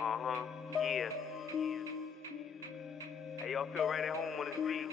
Uh huh. Yeah. Hey, y'all feel right at home on this beat?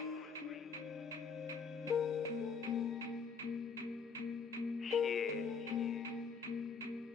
Yeah.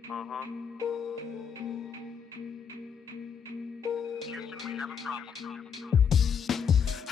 Uh huh.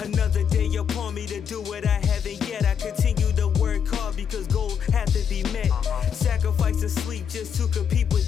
Another day upon me to do what I haven't yet. I continue to work hard because goals have to be met. Sacrificing sleep just to compete with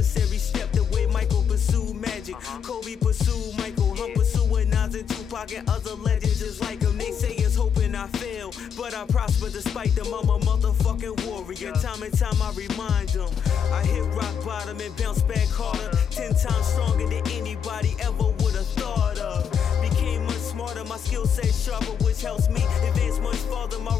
necessary step. The way Michael pursued magic. Uh-huh. Kobe pursued Michael. Hunt pursuing Nas and Tupac and other legends just like him. They say it's hoping I fail, but I prosper despite them. I'm a motherfucking warrior. Time and time I remind them. I hit rock bottom and bounce back harder. Uh-huh. Ten times stronger than anybody ever would have thought of. Became much smarter, my skill set sharper, which helps me advance much farther. My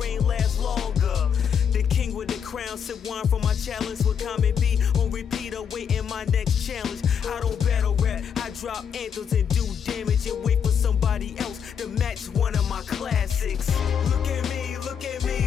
reign lasts longer. The king with the crown, sip wine from my challenge with comment B on repeat, awaiting my next challenge. I don't battle rap, I drop anthems and do damage and wait for somebody else to match one of my classics. Look at me, look at me,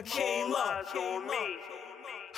I came up. Eyes on me.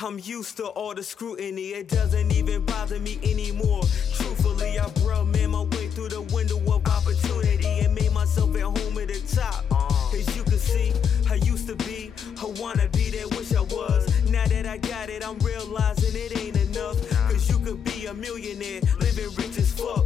I'm used to all the scrutiny, it doesn't even bother me anymore. Truthfully, I brought man my way through the window of opportunity and made myself at home at the top. As you can see, I used to be, I wanna be there, wish I was. Now that I got it, I'm realizing it ain't enough. Cause you could be a millionaire, living rich as fuck.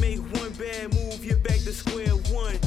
Make one bad move, you're back to square one.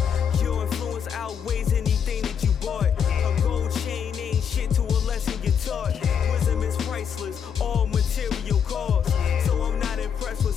Your influence outweighs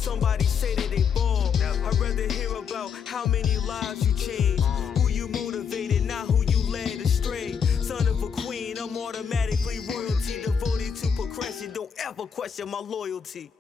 somebody say that they ball. I'd rather hear about how many lives you changed, who you motivated, not who you led astray. Son of a queen, I'm automatically royalty, devoted to progression. Don't ever question my loyalty.